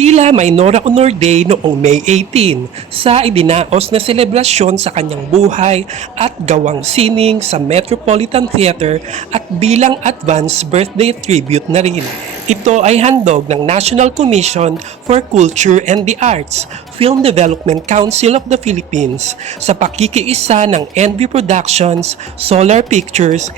Tila may Nora Honor Day noong May 18 sa idinaos na selebrasyon sa kanyang buhay at gawang sining sa Metropolitan Theater at bilang advance birthday tribute na rin. Ito ay handog ng National Commission for Culture and the Arts, Film Development Council of the Philippines sa pakikiisa ng NV Productions, Solar Pictures,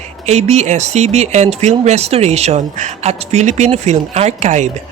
ABS-CBN Film Restoration at Philippine Film Archive.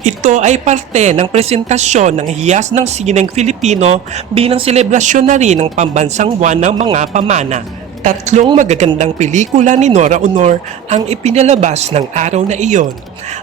Ito ay parte ng presentasyon ng hiyas ng sineng Filipino bilang selebrasyon na rin ng pambansang buwan ng mga pamana. Tatlong magagandang pelikula ni Nora Honor ang ipinalabas ng araw na iyon.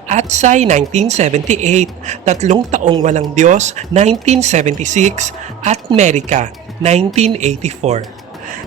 Atsay 1978, Tatlong Taong Walang Diyos 1976 at America 1984.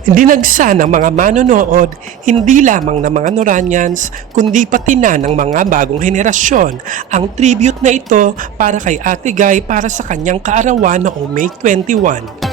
Dinagsa ng mga manonood hindi lamang ng mga Noranians kundi pati na ng mga bagong henerasyon ang tribute na ito para kay Ate Guy para sa kanyang kaarawan noong May 21.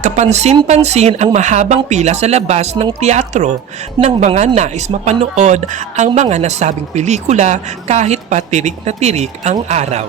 Kapansin-pansin ang mahabang pila sa labas ng teatro ng mga nais mapanood ang mga nasabing pelikula kahit pa tirik na tirik ang araw.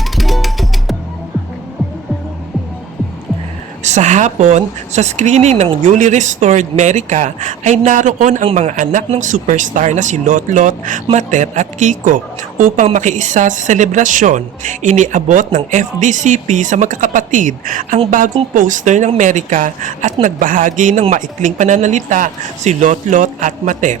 Sa hapon, sa screening ng newly restored Merica ay naroon ang mga anak ng superstar na si Lotlot, Matet at Kiko upang makiisa sa selebrasyon. Iniabot ng FDCP sa magkakapatid ang bagong poster ng Merica at nagbahagi ng maikling pananalita si Lotlot at Matet.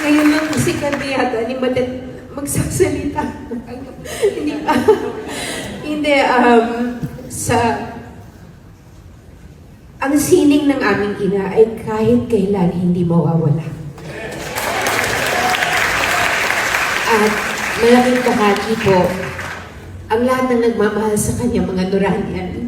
Ngayon lang si Candy yata ni Matet magsasalita. Hindi pa. Hindi, um, sa... Ang sining ng aming ina ay kahit kailan hindi mawawala. At malaking bahagi po, ang lahat ng nagmamahal sa kanya, mga Duranian,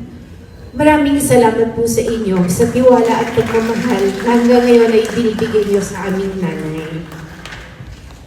Maraming salamat po sa inyo sa tiwala at pagmamahal na hanggang ngayon ay binibigay niyo sa aming nanay.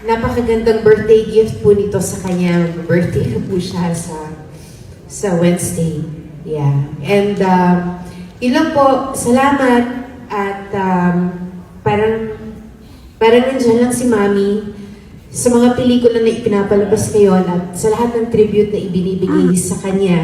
Napakagandang birthday gift po nito sa kanya. Birthday na po siya sa sa Wednesday. Yeah. And um, yun lang po, salamat at um, parang parang nandyan lang si Mami sa mga pelikula na ipinapalabas ngayon at sa lahat ng tribute na ibinibigay sa kanya.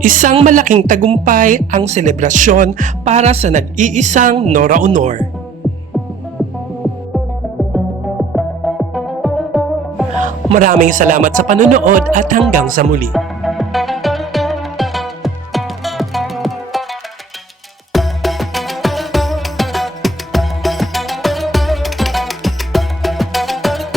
Isang malaking tagumpay ang selebrasyon para sa nag-iisang Nora Honor. Maraming salamat sa panonood at hanggang sa muli.